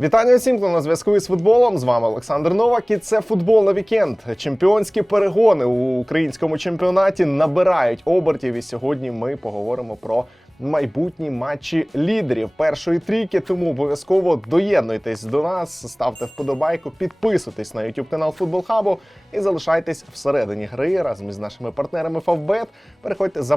Вітання всім, хто на зв'язку із футболом. З вами Олександр Новак. І це футбол на вікенд. Чемпіонські перегони у українському чемпіонаті набирають обертів. І сьогодні ми поговоримо про майбутні матчі лідерів першої трійки. Тому обов'язково доєднуйтесь до нас, ставте вподобайку, підписуйтесь на YouTube канал Футбол Хабу і залишайтесь всередині гри разом із нашими партнерами Favbet. Переходьте за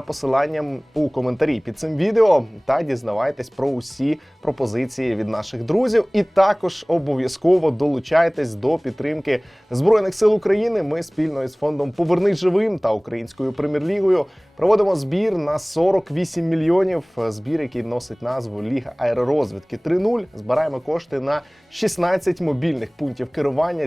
посиланням у коментарі під цим відео та дізнавайтесь про усі пропозиції від наших друзів. І також обов'язково долучайтесь до підтримки Збройних сил України. Ми спільно із фондом Повернись живим та Українською прем'єр-лігою проводимо збір на 48 мільйонів. Збір, який носить назву Ліга аеророзвідки 3.0. Збираємо кошти на 16 мобільних пунктів керування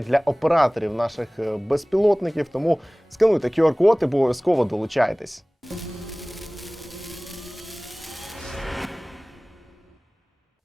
для операторів наших е, безпілотників. Тому скануйте QR-код і обов'язково долучайтесь.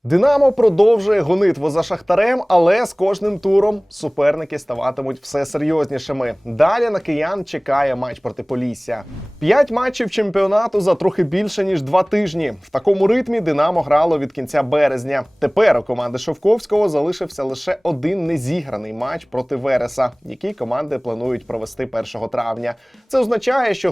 Динамо продовжує гонитву за шахтарем, але з кожним туром суперники ставатимуть все серйознішими. Далі на киян чекає матч проти Полісся. П'ять матчів чемпіонату за трохи більше ніж два тижні. В такому ритмі Динамо грало від кінця березня. Тепер у команди Шовковського залишився лише один незіграний матч проти Вереса, який команди планують провести 1 травня. Це означає, що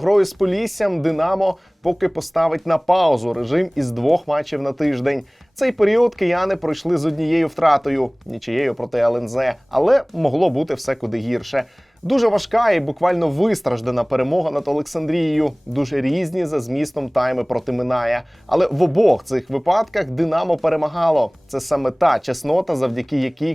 грою з Поліссям Динамо поки поставить на паузу режим із двох матчів на тиждень. Цей період кияни пройшли з однією втратою нічиєю проти ЛНЗ, але могло бути все куди гірше. Дуже важка і буквально вистраждана перемога над Олександрією. Дуже різні за змістом тайми проти Миная. Але в обох цих випадках Динамо перемагало. Це саме та чеснота, завдяки якій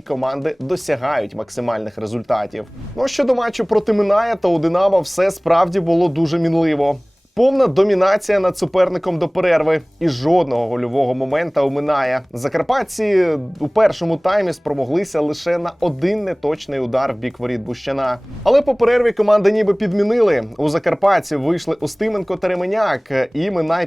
команди досягають максимальних результатів. Ну щодо матчу проти Миная, то у Динамо все справді було дуже мінливо. Повна домінація над суперником до перерви і жодного гольового момента у Миная. Закарпатці у першому таймі спромоглися лише на один неточний удар в бік воріт Бущана. Але по перерві команди ніби підмінили. У Закарпатців вийшли Устименко та Ременяк, і Минай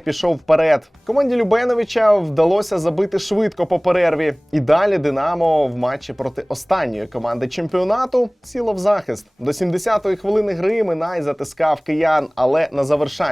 пішов вперед. Команді Любеновича вдалося забити швидко по перерві. І далі Динамо в матчі проти останньої команди чемпіонату сіло в захист. До 70-ї хвилини гри Минай затискав киян, але на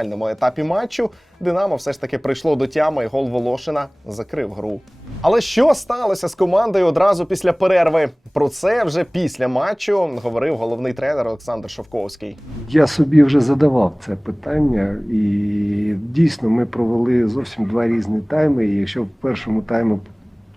завершальному етапі матчу Динамо все ж таки прийшло до тями, і гол Волошина закрив гру. Але що сталося з командою одразу після перерви? Про це вже після матчу говорив головний тренер Олександр Шовковський. Я собі вже задавав це питання, і дійсно ми провели зовсім два різні тайми. І якщо в першому таймі,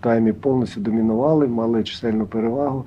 таймі повністю домінували, мали чисельну перевагу.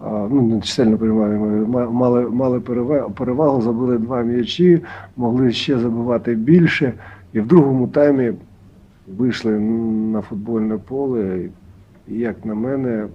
Ну, не чисельну перевагу, мали, мали перевагу, забили два м'ячі, могли ще забивати більше. І в другому таймі вийшли на футбольне поле. І, як на мене,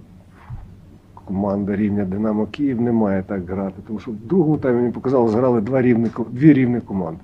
команда рівня Динамо Київ не має так грати. Тому що в другому таймі мені показало, зграли два рівні, дві рівні команди.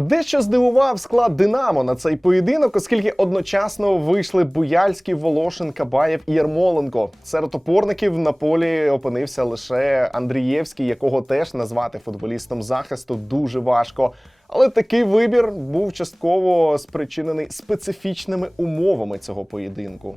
Дещо здивував склад Динамо на цей поєдинок, оскільки одночасно вийшли Буяльський, Волошин, Кабаєв і Ярмоленко. Серед опорників на полі опинився лише Андрієвський, якого теж назвати футболістом захисту дуже важко. Але такий вибір був частково спричинений специфічними умовами цього поєдинку.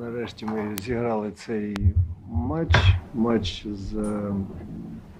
Нарешті ми зіграли цей матч. Матч з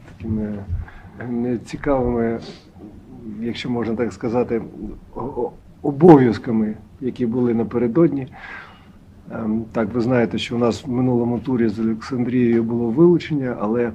такими нецікавими, якщо можна так сказати, обов'язками, які були напередодні. Ем, Так, ви знаєте, що у нас в минулому турі з Олександрією було вилучення, але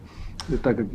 так як,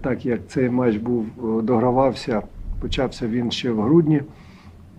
так як цей матч був догравався, почався він ще в грудні.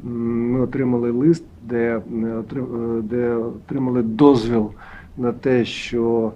Ми отримали лист, де, е, е, де отримали дозвіл на те, що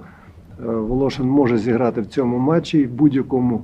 е, Волошин може зіграти в цьому матчі і в будь-якому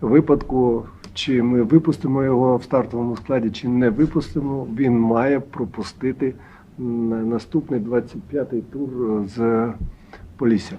випадку, чи ми випустимо його в стартовому складі, чи не випустимо, він має пропустити наступний 25-й тур е, з Полісся.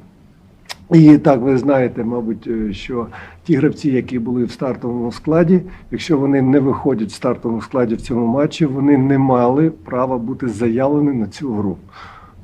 І так ви знаєте, мабуть, е, що ті гравці, які були в стартовому складі, якщо вони не виходять в стартовому складі в цьому матчі, вони не мали права бути заявлені на цю гру.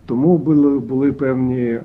Тому були, були певні е,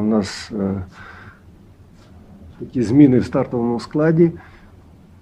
у нас е, такі зміни в стартовому складі.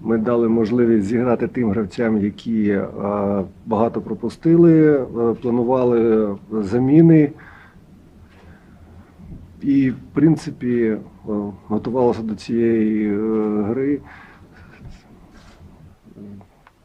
Ми дали можливість зіграти тим гравцям, які е, багато пропустили, е, планували заміни. І, в принципі, е, готувалося до цієї е, гри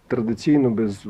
традиційно, без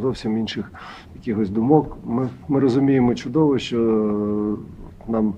зовсім інших якихось думок. Ми, ми розуміємо чудово, що Нам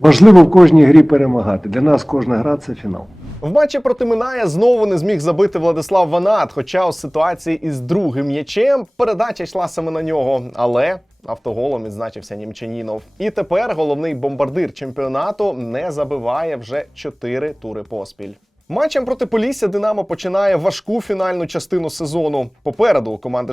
важливо в кожній грі перемагати. Для нас кожна гра це фінал. В матчі проти Миная знову не зміг забити Владислав Ванат. Хоча у ситуації із другим м'ячем передача йшла саме на нього. Але автоголом відзначився Німчанінов. І тепер головний бомбардир чемпіонату не забиває вже чотири тури поспіль. Матчем проти Полісся Динамо починає важку фінальну частину сезону. Попереду у команди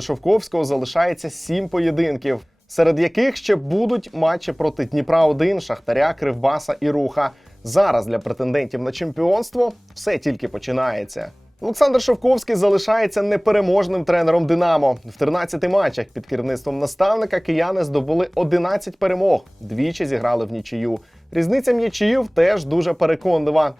Шовковського залишається сім поєдинків, серед яких ще будуть матчі проти Дніпра 1 Шахтаря, Кривбаса і Руха. Зараз для претендентів на чемпіонство все тільки починається. Олександр Шовковський залишається непереможним тренером Динамо. В 13 матчах під керівництвом наставника кияни здобули 11 перемог, двічі зіграли в нічию. Різниця м'ячів теж дуже переконлива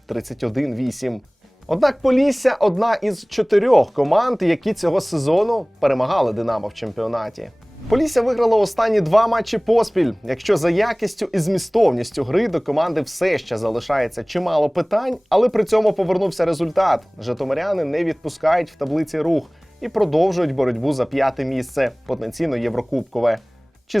31-8. Однак Полісся одна із чотирьох команд, які цього сезону перемагали Динамо в чемпіонаті. Полісся виграла останні два матчі поспіль. Якщо за якістю і змістовністю гри до команди все ще залишається чимало питань, але при цьому повернувся результат. Житомиряни не відпускають в таблиці рух і продовжують боротьбу за п'яте місце, потенційно Єврокубкове. Чи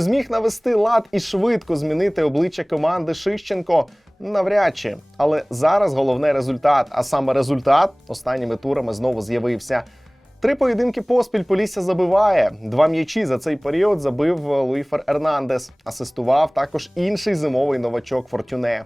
зміг навести лад і швидко змінити обличчя команди Шищенко? Навряд чи. Але зараз головне результат. А саме результат останніми турами знову з'явився. Три поєдинки поспіль Полісся забиває. Два м'ячі за цей період забив Луїфер Ернандес. Асистував також інший зимовий новачок Фортюне.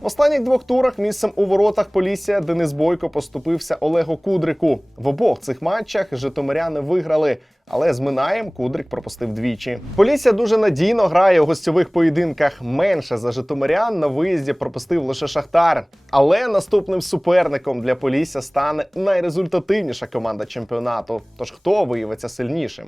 В останніх двох турах місцем у воротах Полісся Денис Бойко поступився Олегу Кудрику. В обох цих матчах житомиряни виграли, але з Минаєм Кудрик пропустив двічі. Полісся дуже надійно грає у гостьових поєдинках. Менше за житомирян на виїзді пропустив лише Шахтар. Але наступним суперником для Полісся стане найрезультативніша команда чемпіонату. Тож хто виявиться сильнішим?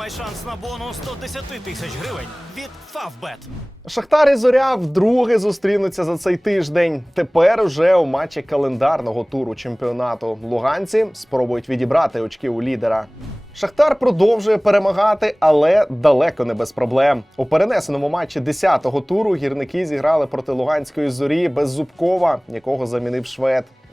Отримай шанс на бонус 110 тисяч гривень від Favbet. Шахтар і Зоря вдруге зустрінуться за цей тиждень. Тепер уже у матчі календарного туру чемпіонату. Луганці спробують відібрати очки у лідера. Шахтар продовжує перемагати, але далеко не без проблем. У перенесеному матчі 10-го туру гірники зіграли проти Луганської зорі без Зубкова, якого замінив швед.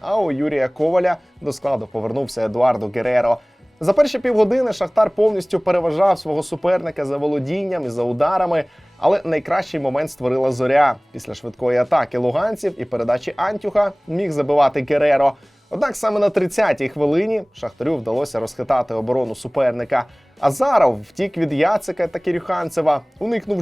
А у Юрія Коваля до складу повернувся Едуардо Гереро. За перші півгодини Шахтар повністю переважав свого суперника за володінням і за ударами, але найкращий момент створила зоря. Після швидкої атаки луганців і передачі Антюха міг забивати Гереро. Однак саме на 30-й хвилині Шахтарю вдалося розхитати оборону суперника. Азаров втік від Яцика та Кірюханцева, уникнув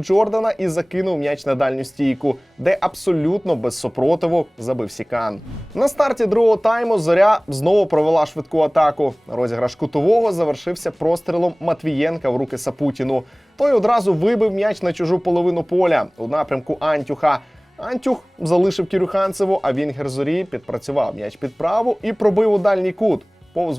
Джордана і закинув м'яч на дальню стійку, де абсолютно без супротиву забив Сікан. На старті другого тайму зоря знову провела швидку атаку. Розіграш кутового завершився прострілом Матвієнка в руки Сапутіну. Той одразу вибив м'яч на чужу половину поля у напрямку Антюха. Антюх залишив Кірюханцеву, а Вінгер зорі підпрацював м'яч під праву і пробив у дальній кут повз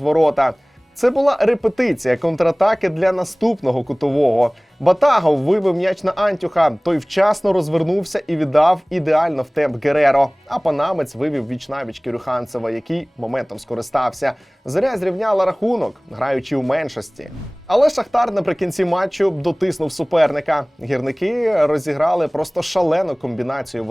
ворота. Це була репетиція контратаки для наступного кутового. Батагов вибив м'яч на Антюха. Той вчасно розвернувся і віддав ідеально в темп Гереро. А панамець вивів вічнавіч Кірюханцева, який моментом скористався. Зоря зрівняла рахунок, граючи у меншості. Але Шахтар наприкінці матчу дотиснув суперника. Гірники розіграли просто шалену комбінацію в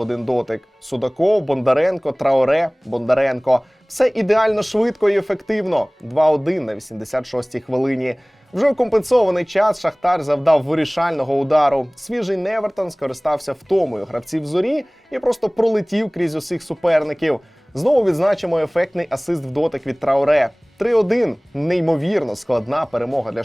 один дотик: Судаков, Бондаренко, Траоре, Бондаренко. Все ідеально швидко і ефективно. 2-1 на 86-й хвилині. Вже у компенсований час Шахтар завдав вирішального удару. Свіжий Невертон скористався втомою гравців зорі і просто пролетів крізь усіх суперників. Знову відзначимо ефектний асист в дотик від Трауре. 3-1 неймовірно складна перемога для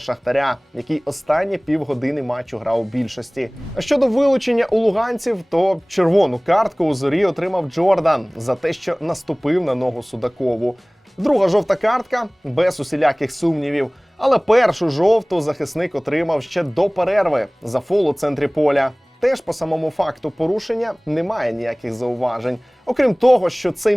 Шахтаря, який останні півгодини матчу грав у більшості. А щодо вилучення у луганців, то червону картку у зорі отримав Джордан за те, що наступив на ногу Судакову. Друга жовта картка без усіляких сумнівів. Але першу жовту захисник отримав ще до перерви за фол у центрі поля. Теж по самому факту порушення немає ніяких зауважень. Окрім того, що цей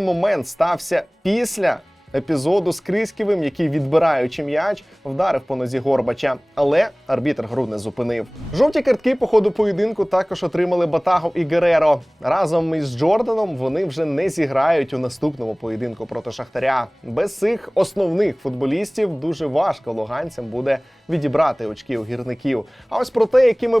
момент стався після епізоду з Криськівим, який, відбираючи м'яч, вдарив по нозі Горбача, але арбітр гру не зупинив. Жовті картки по ходу поєдинку також отримали Батагов і Гереро. Разом із Джорданом вони вже не зіграють у наступному поєдинку проти Шахтаря. Без цих основних футболістів дуже важко луганцям буде відібрати очки у гірників. А ось про те, якими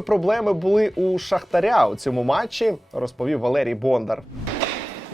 проблеми були у Шахтаря у цьому матчі, розповів Валерій Бондар.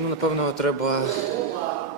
Ну, напевно, треба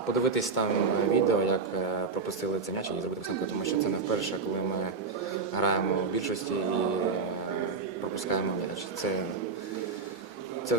подивитись там відео, як е, пропустили цей м'яч і зробити висновку, тому що це не вперше, коли ми граємо в більшості і е, пропускаємо м'яч. Це, це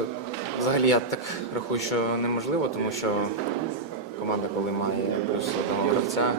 взагалі я так рахую, що неможливо, тому що команда, коли має плюс одного гравця,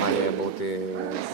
має бути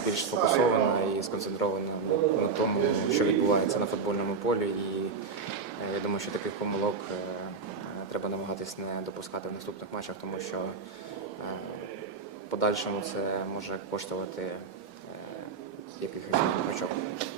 більш сфокусована і сконцентрована на тому, що відбувається на футбольному полі. І е, я думаю, що таких помилок треба намагатись не допускати в наступних матчах, тому що е, в подальшому це може коштувати е, якихось очок.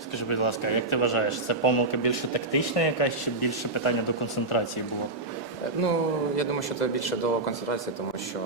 Скажи, будь ласка, як ти вважаєш, це помилка більше тактична якась чи більше питання до концентрації було? Е, Ну, я думаю, що це більше до концентрації, тому що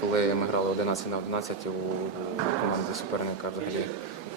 коли ми грали 11 на 11, у команди суперника взагалі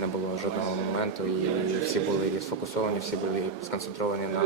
не було жодного моменту, і всі були сфокусовані, всі були сконцентровані на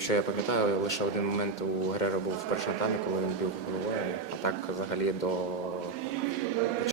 якщо я пам'ятаю, лише один момент у Грера був в першому таймі, коли він бив головою. А так взагалі до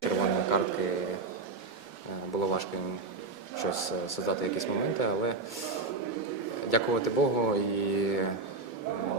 червоної картки е, було важко їм щось е, создати якісь моменти, але дякувати Богу і е,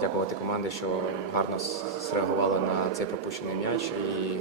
дякувати команді, що гарно с- зреагували на цей пропущений м'яч і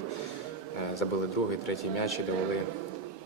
забили другий, третій м'яч і довели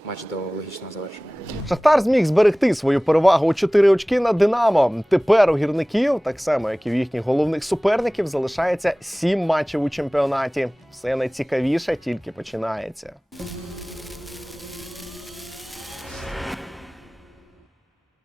матч до логічного завершення. Шахтар зміг зберегти свою перевагу у 4 очки на Динамо. Тепер у гірників, так само як і в їхніх головних суперників, залишається 7 матчів у чемпіонаті. Все найцікавіше тільки починається.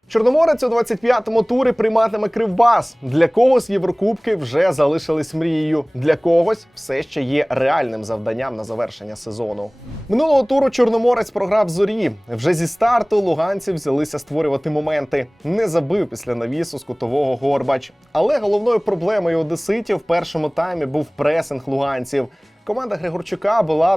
Чорноморець у 25-му турі прийматиме Кривбас. Для когось Єврокубки вже залишились мрією. Для когось все ще є реальним завданням на завершення сезону. Минулого туру Чорноморець програв зорі. Вже зі старту луганці взялися створювати моменти. Не забив після навісу з кутового Горбач. Але головною проблемою одеситів в першому таймі був пресинг луганців. Команда Григорчука була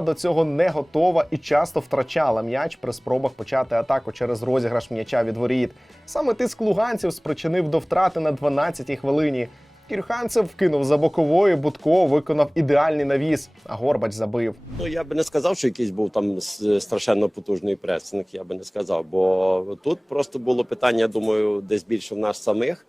до цього не готова і часто втрачала м'яч при спробах почати атаку через розіграш м'яча від воріт. Саме тиск луганців спричинив до втрати на 12-й хвилині. Кірюханцев вкинув за боковою, Будко виконав ідеальний навіс, а Горбач забив. Ну я би не сказав, що якийсь був там страшенно потужний пресинг. Я би не сказав. Бо тут просто було питання, думаю, десь більше в нас самих.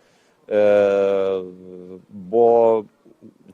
Е, бо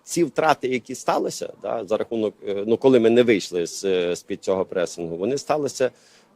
ці втрати, які сталися, да, за рахунок, е, ну коли ми не вийшли з, з під цього пресингу, вони сталися.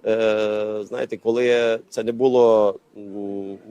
Е, знаєте, коли це не було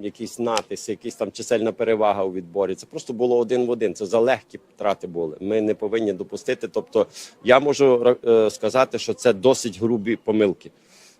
якийсь натиск, якась там чисельна перевага у відборі. Це просто було один в один. Це за легкі втрати були. Ми не повинні допустити. Тобто, я можу е, сказати, що це досить грубі помилки.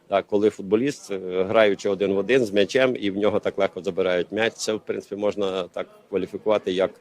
Так, коли футболіст, е, граючи один в один з м'ячем, і в нього так легко забирають м'яч, це в принципі можна так кваліфікувати як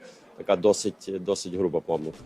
така досить досить груба помилка.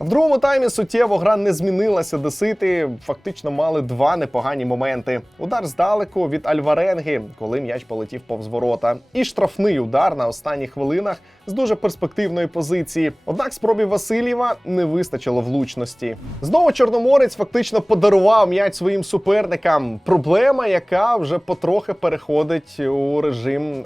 В другому таймі суттєво гра не змінилася. Десити фактично мали два непогані моменти: удар здалеку від Альваренги, коли м'яч полетів повз ворота, і штрафний удар на останніх хвилинах з дуже перспективної позиції. Однак спробі Васильєва не вистачило влучності. Знову Чорноморець фактично подарував м'яч своїм суперникам. Проблема, яка вже потрохи переходить у режим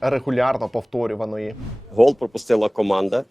регулярно повторюваної. Гол пропустила команда.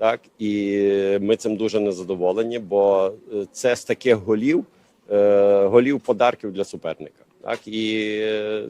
Так, і ми цим дуже незадоволені, бо е, це з таких голів, е, голів подарків для суперника. Так і е,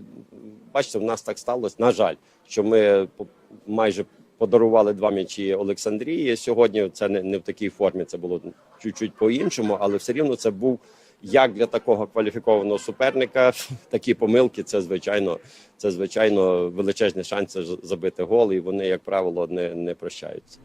бачите, в нас так сталося. На жаль, що ми по- майже подарували два м'ячі Олександрії. Сьогодні це не, в такій формі, це було чуть-чуть по-іншому, але все рівно це був як для такого кваліфікованого суперника. Такі помилки це звичайно, це звичайно величезні шанси забити гол, і вони, як правило, не, не прощаються.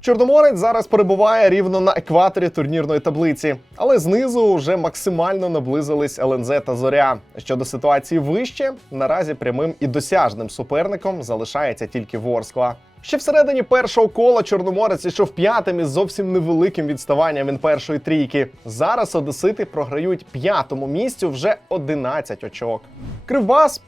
Чорноморець зараз перебуває рівно на екваторі турнірної таблиці, але знизу вже максимально наблизились ЛНЗ та Зоря. Щодо ситуації вище, наразі прямим і досяжним суперником залишається тільки Ворскла. Ще всередині першого кола Чорноморець ішов п'ятим із зовсім невеликим відставанням від першої трійки. Зараз одесити програють п'ятому місцю вже 11 очок. Кривбас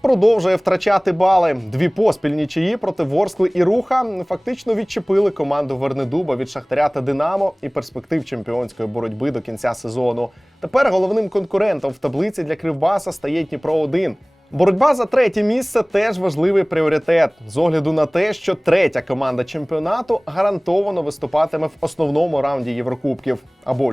продовжує втрачати бали. Дві поспільні нічиї проти Ворскли і Руха фактично відчепили команду Вернедуба від Шахтаря та Динамо і перспектив чемпіонської боротьби до кінця сезону. Тепер головним конкурентом в таблиці для Кривбаса стає Дніпро 1 Боротьба за третє місце теж важливий пріоритет з огляду на те, що третя команда чемпіонату гарантовано виступатиме в основному раунді Єврокубків або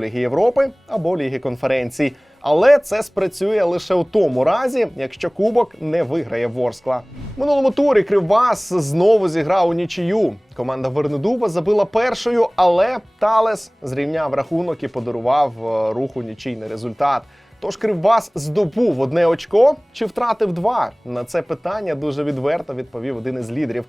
Ліги Європи, або Ліги конференцій. Але це спрацює лише у тому разі, якщо кубок не виграє Ворскла. Минулому турі Кривбас знову зіграв у нічию. Команда Вернедуба забила першою, але Талес зрівняв рахунок і подарував е, руху нічийний результат. Тож Кривбас здобув одне очко чи втратив два? На це питання дуже відверто відповів один із лідерів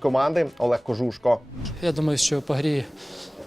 команди Олег Кожушко. Я думаю, що по грі,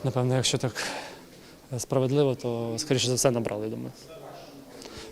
напевно, якщо так справедливо, то скоріше за все набрали, я думаю.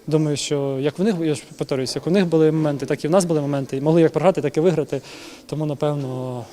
Думаю, що як в них, я ж повторююся, як у них були моменти, так і в нас були моменти. І могли як програти, так і виграти. Тому, напевно,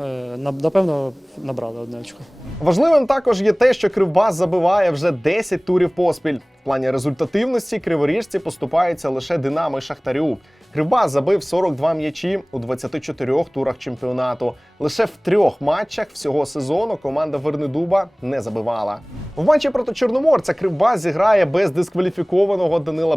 е, напевно, набрали одне очко. Важливим також є те, що Кривбас забиває вже 10 турів поспіль. В плані результативності криворіжці поступаються лише Динамо і Шахтарю. Кривбас забив 42 м'ячі у 24 турах чемпіонату. Лише в трьох матчах всього сезону команда Вернедуба не забивала. В матчі проти Чорноморця Кривбас зіграє без дискваліфікованого Данила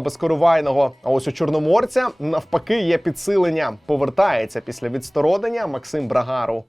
Безкоровайного. А ось у Чорноморця навпаки є підсилення. Повертається після відсторонення Максим Брагару.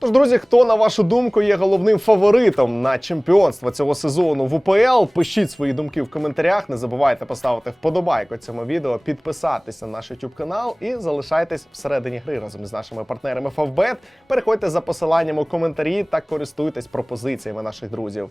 Тож, друзі, хто на вашу думку є головним фаворитом на чемпіонство цього сезону в УПЛ? Пишіть свої думки в коментарях. Не забувайте поставити вподобайку цьому відео, підписатися на наш YouTube канал і залишайтесь всередині гри разом з нашими партнерами Favbet. Переходьте за посиланням у коментарі та користуйтесь пропозиціями наших друзів.